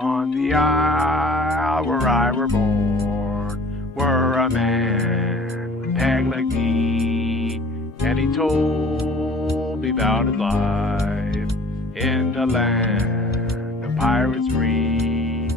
On the isle where I were born, were a man with peg like me, and he told me about his life in the land of pirates free.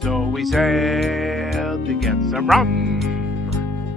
So we sailed to get some rum,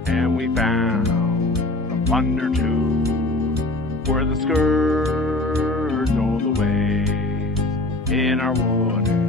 and we found some plunder too, where the skirts all the waves in our wooden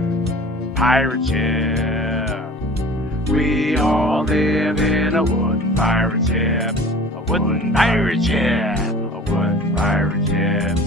pirate ship. We all live in a wooden pirate ship, a wooden pirate ship, a wooden pirate ship.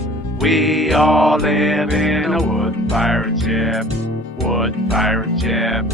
We all live in a wooden pirate ship, wooden pirate ship,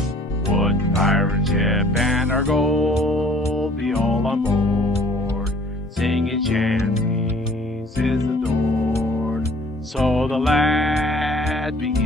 wooden pirate ship, and our gold be all on board, singing shanties is adored. So the lad begin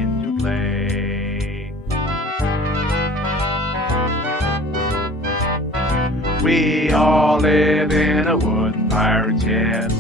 We all live in a wooden pirate ship,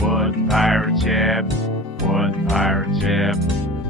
wooden pirate ship, wooden pirate ship.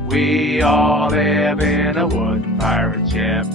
We all live in a wooden pirate ship,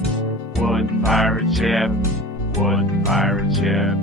wooden pirate ship, wooden pirate ship.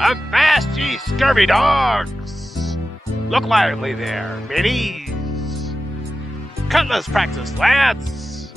Avast ye scurvy dogs! Look lively there, middies! Cutlass practice, lads!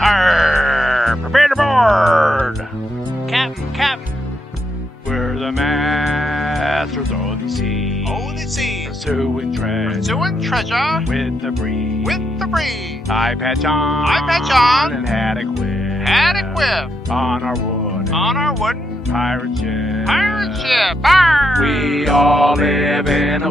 Arr! Prepare to board! Captain, Captain! We're the masters of the sea. Oh, the sea. Pursuing treasure Pursuing treasure with the breeze. with the breeze. Eye patch on. Eye patch on. And had a quip. Had a quip On our wood. on our wooden pirate ship. pirate ship. Arr! We all live in a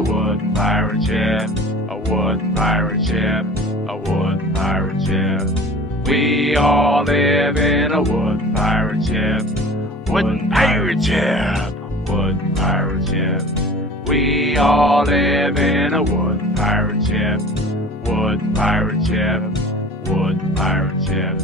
wooden pirate ship, a wooden pirate ship, a wooden pirate ship. We all live in a wooden pirate ship, wooden pirate ship, wooden pirate ship. We all live in a wooden pirate ship, wooden pirate ship, wooden pirate ship.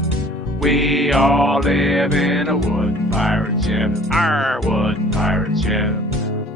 We all live in a wooden pirate ship, our wooden pirate ship,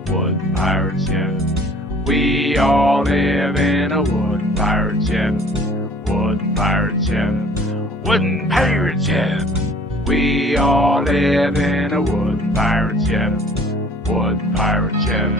wooden pirate ship. We all live in a wooden pirate ship, wooden pirate ship, wooden pirate ship. We all live in a wood pirate ship, Wood pirate ship,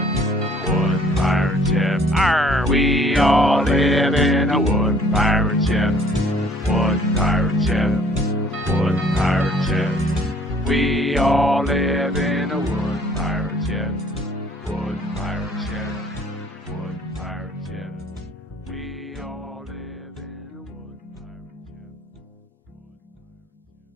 Wood pirate ship. Arr, we all live in a wood pirate ship, Wood pirate ship, Wood pirate ship. We all live in a wood pirate ship, Wood pirate ship.